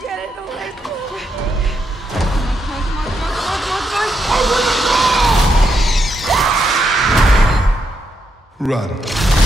Get it away Run.